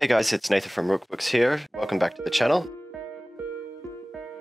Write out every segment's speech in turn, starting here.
Hey guys, it's Nathan from Rookbooks here. Welcome back to the channel.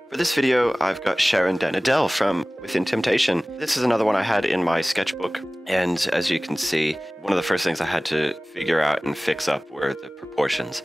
For this video, I've got Sharon Den Adel from Within Temptation. This is another one I had in my sketchbook, and as you can see, one of the first things I had to figure out and fix up were the proportions.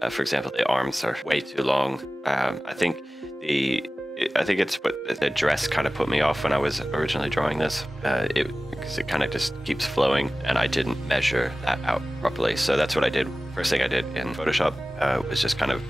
Uh, for example, the arms are way too long. Um, I think the I think it's what the dress kind of put me off when I was originally drawing this. Uh, it because it kind of just keeps flowing, and I didn't measure that out properly. So that's what I did. First thing I did in Photoshop uh, was just kind of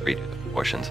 redo the proportions.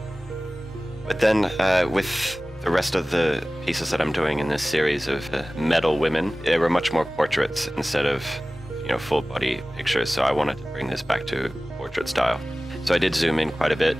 But then uh, with the rest of the pieces that I'm doing in this series of uh, metal women, they were much more portraits instead of you know full body pictures. So I wanted to bring this back to portrait style. So I did zoom in quite a bit.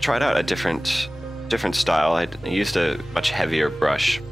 Tried out a different different style. I used a much heavier brush,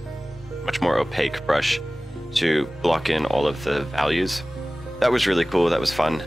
much more opaque brush to block in all of the values. That was really cool. That was fun.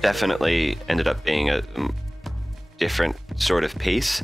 Definitely ended up being a um, different sort of piece.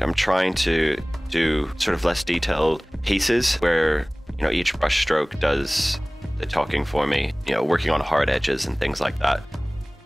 I'm trying to do sort of less detailed pieces where you know each brush stroke does the talking for me. You know, working on hard edges and things like that.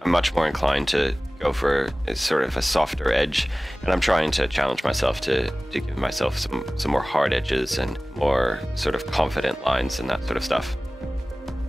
I'm much more inclined to go for sort of a softer edge, and I'm trying to challenge myself to, to give myself some, some more hard edges and more sort of confident lines and that sort of stuff.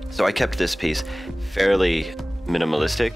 So I kept this piece fairly minimalistic,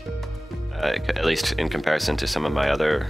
uh, at least in comparison to some of my other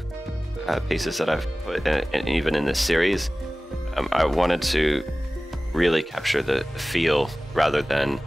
uh, pieces that I've put, in, even in this series. Um, I wanted to really capture the feel rather than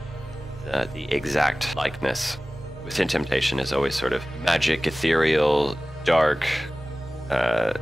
uh, the exact likeness within temptation is always sort of magic, ethereal, dark, uh,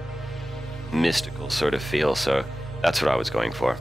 mystical sort of feel. So that's what I was going for.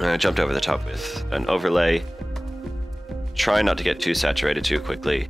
I jumped over the top with an overlay. Try not to get too saturated too quickly.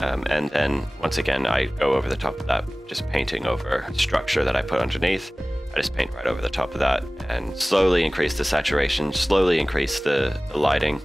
Um, and then once again, I go over the top of that, just painting over structure that I put underneath. I just paint right over the top of that and slowly increase the saturation, slowly increase the, the lighting.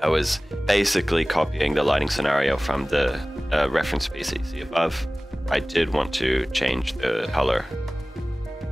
I was basically copying the lighting scenario from the uh, reference piece that you see above. I did want to change the color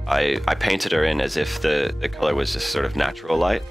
I, I painted her in as if the, the color was just sort of natural light.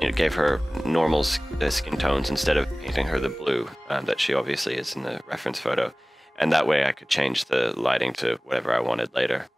It gave her normal uh, skin tones instead of painting her the blue um, that she obviously is in the reference photo. And that way I could change the lighting to whatever I wanted later.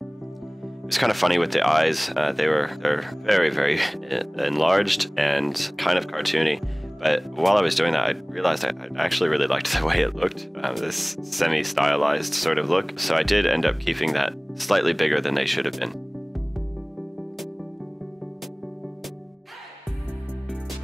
It was kind of funny with the eyes. Uh, they were they're very, very uh, enlarged and kind of cartoony. But while I was doing that, I realized I, actually really liked the way it looked, um, this semi stylized sort of look. So I did end up keeping that slightly bigger than they should have been.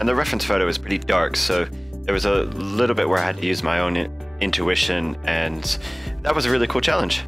And the reference photo was pretty dark, so there was a little bit where I had to use my own intuition, and that was a really cool challenge.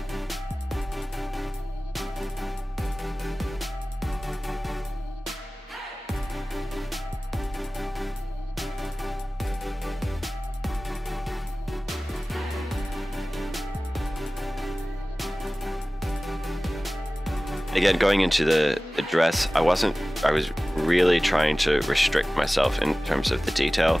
Again, going into the, the dress, I wasn't, I was really trying to restrict myself in terms of the detail.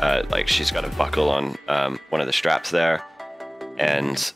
Uh, like she's got a buckle on um, one of the straps there. And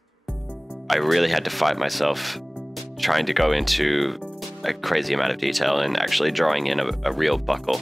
I really had to fight myself trying to go into a crazy amount of detail and actually drawing in a, a real buckle.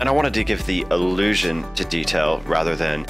And I wanted to give the illusion to detail rather than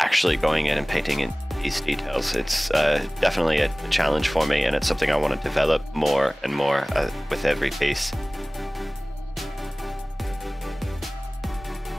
actually going in and painting in these details. It's uh, definitely a challenge for me, and it's something I want to develop more and more uh, with every piece.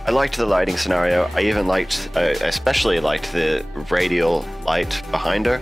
I liked the lighting scenario. I even liked, uh, especially liked the radial light behind her,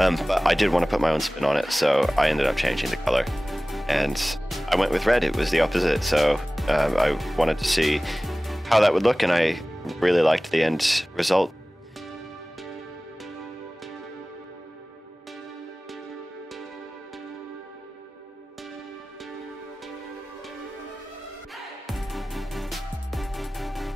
um, but I did want to put my own spin on it, so I ended up changing the color. And I went with red. It was the opposite. So uh, I wanted to see how that would look, and I really liked the end result.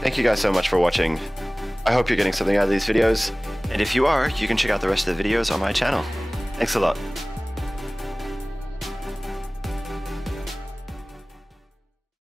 Thank you guys so much for watching. I hope you're getting something out of these videos, and if you are, you can check out the rest of the videos on my channel. Thanks a lot.